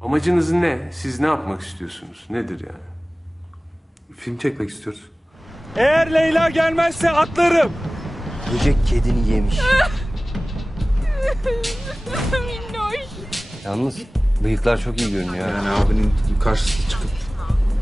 Amacınız ne? Siz ne yapmak istiyorsunuz? Nedir yani? Film çekmek istiyoruz. Eğer Leyla gelmezse atlarım. Böcek kedini yemiş. Minnoş. Yalnız bıyıklar çok iyi görünüyor. Yani abinin karşısına çıkıp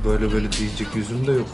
böyle böyle diyecek yüzüm de yok.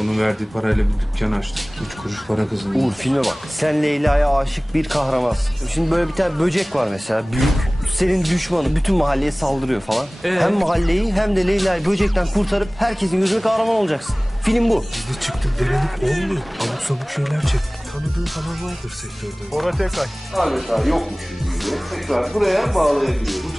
Onun verdiği parayla bir dükkan açtık. Üç kuruş para kazandık. Uğur filme bak. Sen Leyla'ya aşık bir kahramansın. Şimdi böyle bir tane böcek var mesela büyük. Senin düşmanı bütün mahalleye saldırıyor falan. Hem mahalleyi hem de Leyla'yı böcekten kurtarıp herkesin gözünde kahraman olacaksın. Film bu. Biz de çıktık denedik olmuyor. Abuk sabuk şeyler çektik. Tanıdığı falan vardır sektörde. Bora Tekay. adeta yokmuşuz gibi tekrar buraya bağlayabiliyoruz. Bu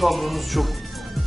tablonuz çok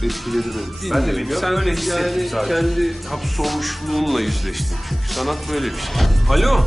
etkiledi beni. Ben de bilmiyorum. Sen öyle yani hissettim sadece. kendi hapsolmuşluğunla yüzleştin çünkü. Sanat böyle bir şey. Alo,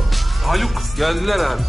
Haluk geldiler abi.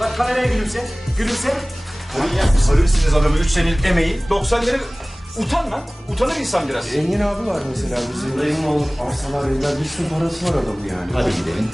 Bak kameraya gülümse. Gülümse. Sarıyorsunuz adamı 3 senelik emeği. 90 lira utan lan. Utanır insan biraz. Zengin abi var mesela bizim. Emin olur. Arsalar, evler bir sürü parası var adamın yani. Hadi gidelim,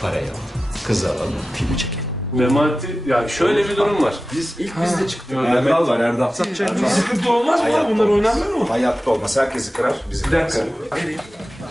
parayı alalım, kızı alalım, filmi çekelim. Memati, ya şöyle bir durum var. Biz ilk biz de çıktık. Erdal var Erdal. Sıkıntı olmaz mı? Bunlar oynanmıyor mu? Hayatta olmasa herkesi kırar. Bizi Bir dakika.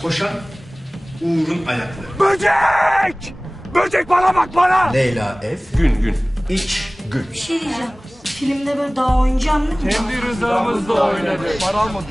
Koşan Uğur'un ayakları. Böcek! Böcek bana bak bana! Leyla ev, Gün gün. iç gün. Bir şey diyeceğim. Filmde ben daha oynayacağım değil mi? Kendi rızamızla oynadı. Para almadık.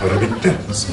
Para bitti. Nasıl?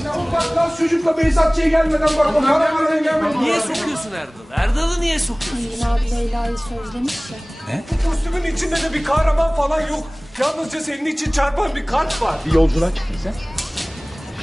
Lan çocukla Behzatçı'ya gelmeden bak. O kameradan gelmedi. Niye sokuyorsun Erdal'ı? Erdal'ı niye sokuyorsun? Abi Leyla'yı sözlemiş ya. Kostümün içinde de bir kahraman falan yok. Yalnızca senin için çarpan bir kart var. bir yolculuğa çıktın sen.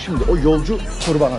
Şimdi o yolcu kurbana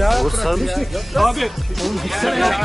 dönüş. Abi.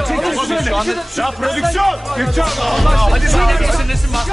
Çekil şöyle. Ya prodüksiyon. Allah Hadi sen de misin resim bak.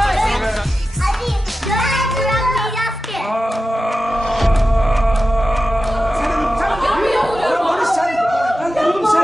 Hadi gören bırakmayacağız ki. Barış sen. Oğlum sen.